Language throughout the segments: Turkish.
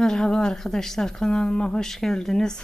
Merhaba arkadaşlar kanalıma hoş geldiniz.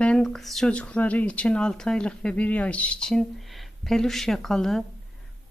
Ben kız çocukları için 6 aylık ve 1 yaş için peluş yakalı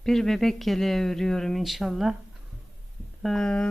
bir bebek yeleği örüyorum inşallah. Ee,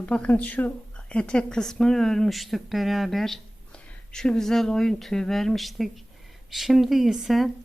bakın şu etek kısmını örmüştük beraber. Şu güzel oyun tüyü vermiştik. Şimdi ise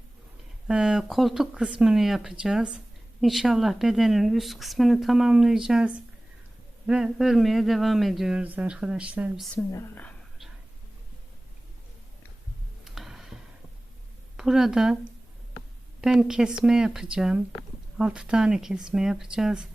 e, koltuk kısmını yapacağız. İnşallah bedenin üst kısmını tamamlayacağız ve örmeye devam ediyoruz arkadaşlar. Bismillahirrahmanirrahim. Burada ben kesme yapacağım. 6 tane kesme yapacağız.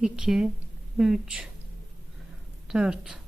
2 3 4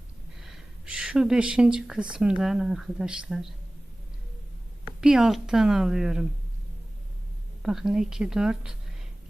şu 5. kısımdan arkadaşlar. Bir alttan alıyorum. Bakın 2 4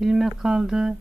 ilmek aldı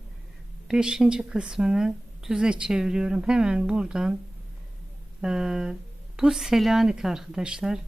5. kısmını düze çeviriyorum hemen buradan e, bu selanik arkadaşlar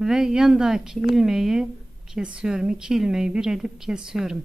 ve yandaki ilmeği kesiyorum iki ilmeği bir edip kesiyorum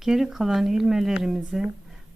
geri kalan ilmelerimizi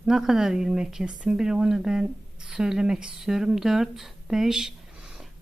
ne kadar ilmek kestim bir onu ben söylemek istiyorum 4 5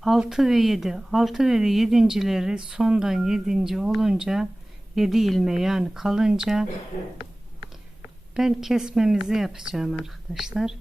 6 ve 7 6 ve 7.leri sondan 7. olunca 7 ilme yani kalınca ben kesmemizi yapacağım arkadaşlar.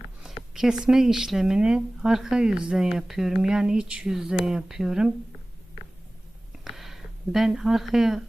Kesme işlemini arka yüzden yapıyorum. Yani iç yüzden yapıyorum. Ben arkaya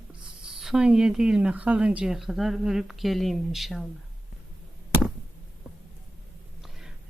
son 7 ilmek kalıncaya kadar örüp geleyim inşallah.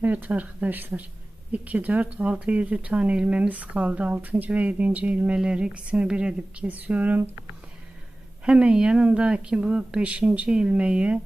Evet arkadaşlar. 2 4 6 7 tane ilmemiz kaldı. 6. ve 7. ilmeleri ikisini bir edip kesiyorum. Hemen yanındaki bu 5. ilmeği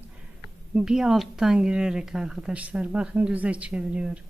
bir alttan girerek arkadaşlar bakın düze çeviriyorum.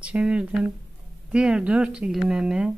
Çevirdim. Diğer dört ilmemi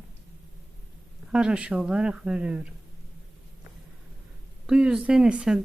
haroşa olarak örüyorum. Bu yüzden ise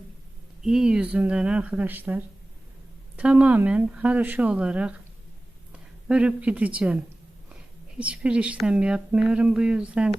iyi yüzünden arkadaşlar tamamen haroşa olarak örüp gideceğim. Hiçbir işlem yapmıyorum bu yüzden.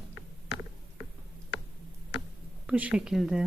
Bu şekilde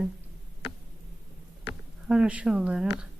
haroşa olarak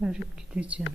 örüp gideceğim.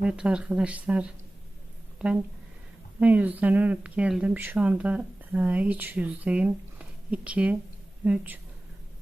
Evet arkadaşlar ben ön yüzden örüp geldim. Şu anda e, iç yüzdeyim. 2 3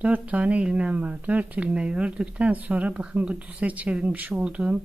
4 tane ilmem var. 4 ilmeği ördükten sonra bakın bu düze çevirmiş olduğum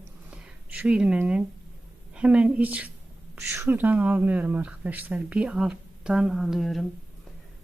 şu ilmenin hemen iç şuradan almıyorum arkadaşlar. Bir alttan alıyorum.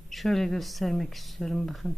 Şöyle göstermek istiyorum bakın.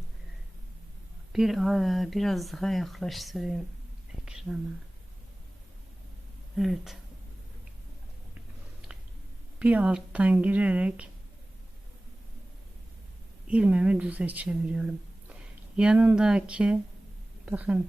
Bir biraz daha yaklaştırayım ekrana. Evet. Bir alttan girerek ilmemi düze çeviriyorum. Yanındaki bakın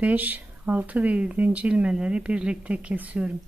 5 6 ve 7. ilmeleri birlikte kesiyorum.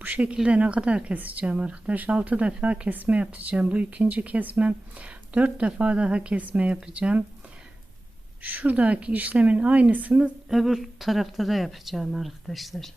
Bu şekilde ne kadar keseceğim arkadaş? 6 defa kesme yapacağım. Bu ikinci kesmem. 4 defa daha kesme yapacağım. Şuradaki işlemin aynısını öbür tarafta da yapacağım arkadaşlar.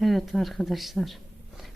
Evet arkadaşlar.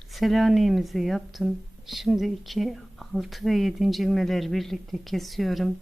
Selanikimizi yaptım. Şimdi 2 6 ve 7. ilmeleri birlikte kesiyorum.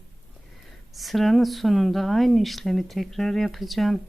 Sıranın sonunda aynı işlemi tekrar yapacağım.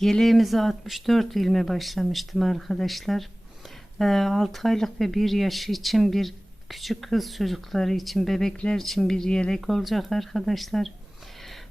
Yeleğimize 64 ilme başlamıştım arkadaşlar. 6 ee, aylık ve 1 yaş için bir küçük kız çocukları için bebekler için bir yelek olacak arkadaşlar.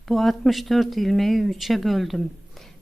Bu 64 ilmeği 3'e böldüm.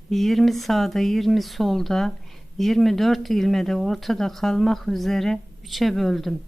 20 sağda 20 solda 24 ilmede ortada kalmak üzere 3'e böldüm.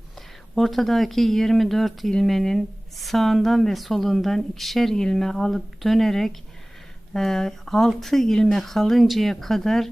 Ortadaki 24 ilmenin sağından ve solundan ikişer ilme alıp dönerek 6 e, ilme kalıncaya kadar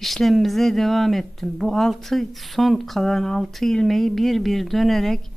işlemimize devam ettim. Bu 6 son kalan 6 ilmeği bir bir dönerek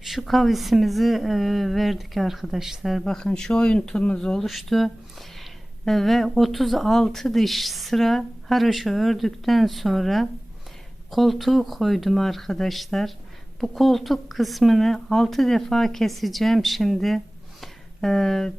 şu kavisimizi e, verdik arkadaşlar. Bakın şu oyuntumuz oluştu. E, ve 36 diş sıra haroşa ördükten sonra koltuğu koydum arkadaşlar. Bu koltuk kısmını 6 defa keseceğim şimdi. Ee,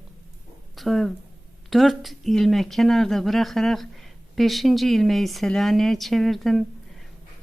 4 ilmek kenarda bırakarak 5. ilmeği Selanik'e çevirdim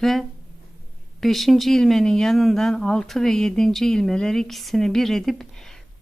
ve 5. ilmeğin yanından 6 ve 7. ilmeler ikisini bir edip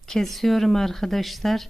kesiyorum arkadaşlar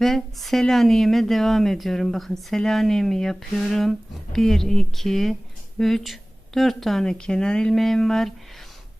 ve Selanik'ime devam ediyorum bakın Selanik'imi yapıyorum 1 2 3 4 tane kenar ilmeğim var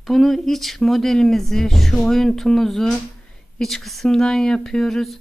bunu iç modelimizi şu oyuntumuzu iç kısımdan yapıyoruz.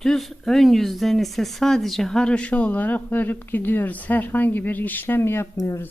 Düz ön yüzden ise sadece haroşa olarak örüp gidiyoruz. Herhangi bir işlem yapmıyoruz.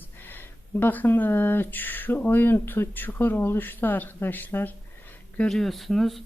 Bakın e, şu oyuntu çukur oluştu arkadaşlar görüyorsunuz.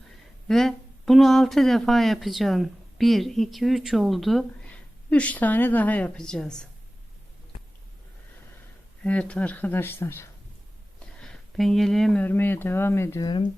Ve bunu 6 defa yapacağım. 1 2 3 oldu. 3 tane daha yapacağız. Evet arkadaşlar ben yeleğimi örmeye devam ediyorum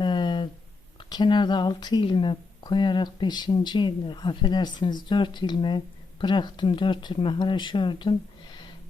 ee, kenarda 6 ilmek koyarak 5. ilme affedersiniz 4 ilme bıraktım 4 ilme haraşo ördüm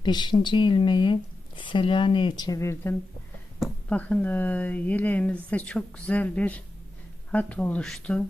5. ilmeği Selanik'e çevirdim bakın e, yeleğimizde çok güzel bir hat oluştu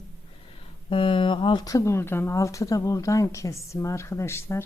e, 6 buradan 6 da buradan kestim arkadaşlar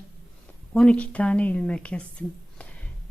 12 tane ilmek kestim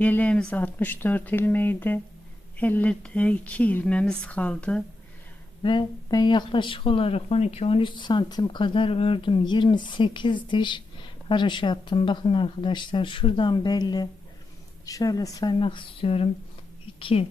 yeleğimiz 64 ilmeydi 52 ilmemiz kaldı. Ve ben yaklaşık olarak 12-13 santim kadar ördüm. 28 diş haraşo yaptım. Bakın arkadaşlar şuradan belli. Şöyle saymak istiyorum. 2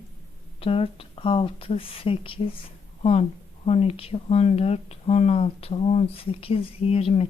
4 6 8 10 12 14 16 18 20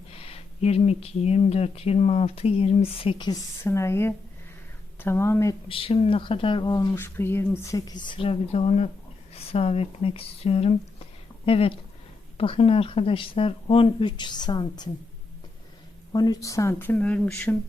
22 24 26 28 sırayı tamam etmişim. Ne kadar olmuş bu 28 sıra? Bir de onu hesap etmek istiyorum. Evet. Bakın arkadaşlar 13 santim. 13 santim örmüşüm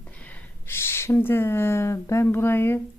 şimdi e, ben burayı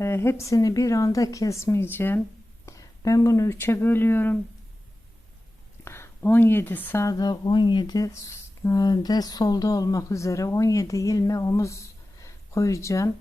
e, hepsini bir anda kesmeyeceğim. Ben bunu 3'e bölüyorum. 17 sağda 17 e, de solda olmak üzere 17 ilme omuz koyacağım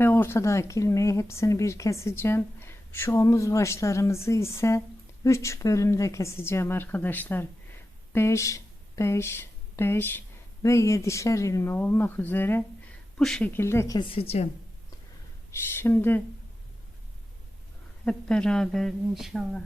ve ortadaki ilmeği hepsini bir keseceğim. Şu omuz başlarımızı ise 3 bölümde keseceğim arkadaşlar. 5 5 5 ve 7'şer ilme olmak üzere bu şekilde keseceğim. Şimdi hep beraber inşallah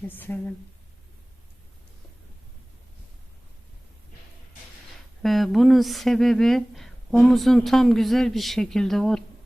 keselim. Ve bunun sebebi omuzun tam güzel bir şekilde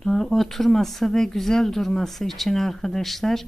oturması ve güzel durması için arkadaşlar.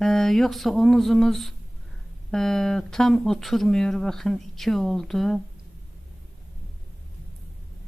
Ee, yoksa omuzumuz e, tam oturmuyor. Bakın 2 oldu.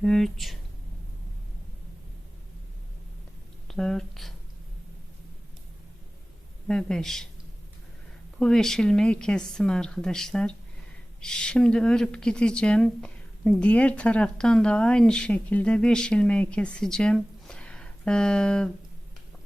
3 4 ve 5 bu 5 ilmeği kestim arkadaşlar. Şimdi örüp gideceğim. Diğer taraftan da aynı şekilde 5 ilmeği keseceğim ee,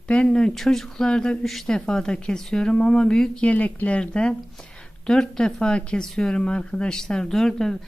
ben çocuklarda 3 defa da kesiyorum ama büyük yeleklerde 4 defa kesiyorum arkadaşlar. 4'e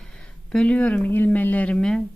bölüyorum ilmelerimi.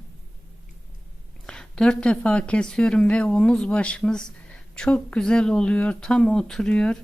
4 defa kesiyorum ve omuz başımız çok güzel oluyor. Tam oturuyor.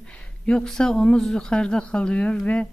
Yoksa omuz yukarıda kalıyor ve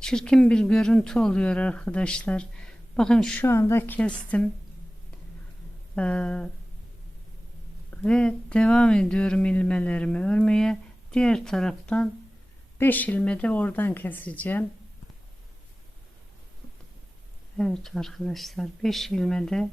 çirkin bir görüntü oluyor arkadaşlar. Bakın şu anda kestim. Ee, ve devam ediyorum ilmelerimi örmeye. Diğer taraftan 5 ilme de oradan keseceğim. Evet arkadaşlar 5 ilme de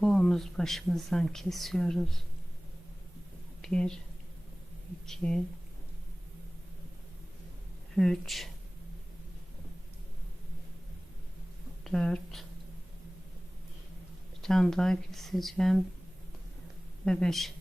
bu omuz başımızdan kesiyoruz. 1 2 3 4 bir tane daha keseceğim ve 5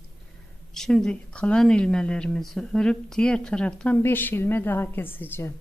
şimdi kalan ilmelerimizi örüp diğer taraftan 5 ilme daha keseceğim.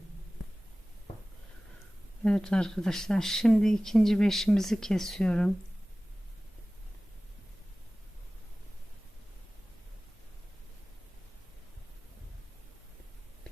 Evet arkadaşlar şimdi ikinci beşimizi kesiyorum.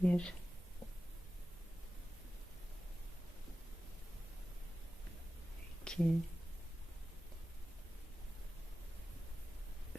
Bir. İki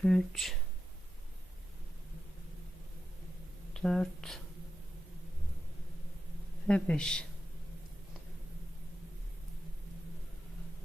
3 4 ve 5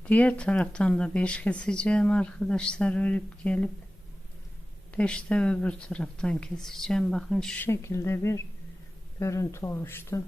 diğer taraftan da 5 keseceğim arkadaşlar örüp gelip 5 de öbür taraftan keseceğim. Bakın şu şekilde bir görüntü oluştu.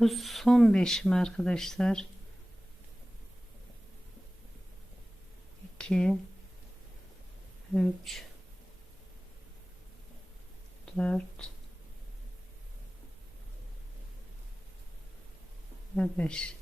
Bu son beşim arkadaşlar. 2 3 4 ve 5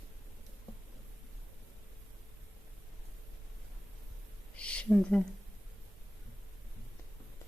Şimdi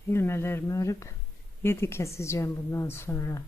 ilmelerimi örüp 7 keseceğim bundan sonra.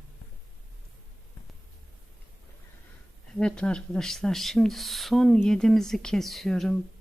Evet arkadaşlar şimdi son 7'mizi kesiyorum.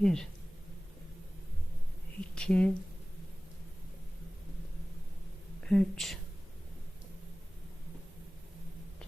1 2 3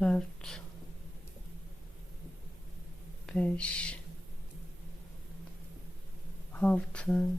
4 5 6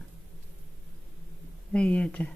ve 7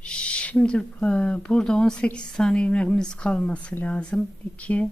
şimdi e, burada 18 tane ilmeğimiz kalması lazım. 2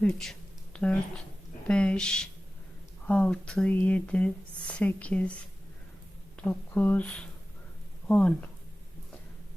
3 4 5 6 7 8 9 10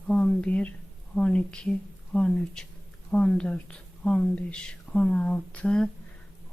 11 12 13 14 15 16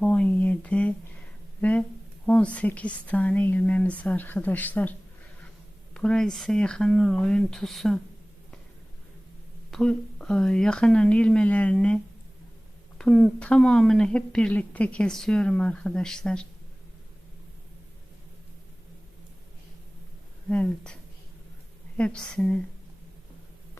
17 ve 18 tane ilmemiz arkadaşlar. Burası ise yakının oyuntusu. Bu e, yakının ilmelerini bunun tamamını hep birlikte kesiyorum arkadaşlar. Evet. Hepsini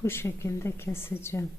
bu şekilde keseceğim.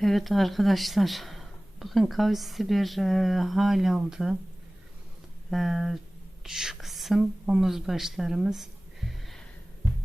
Evet arkadaşlar. Bakın kavisli bir e, hal aldı. E, şu kısım omuz başlarımız.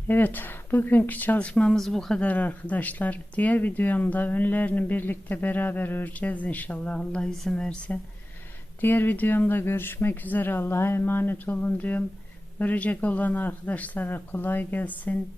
Evet. Bugünkü çalışmamız bu kadar arkadaşlar. Diğer videomda önlerini birlikte beraber öreceğiz inşallah. Allah izin verse. Diğer videomda görüşmek üzere. Allah'a emanet olun diyorum. Örecek olan arkadaşlara kolay gelsin.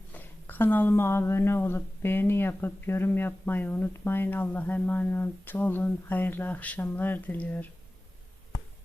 Kanalıma abone olup beğeni yapıp yorum yapmayı unutmayın. Allah'a emanet olun. Hayırlı akşamlar diliyorum.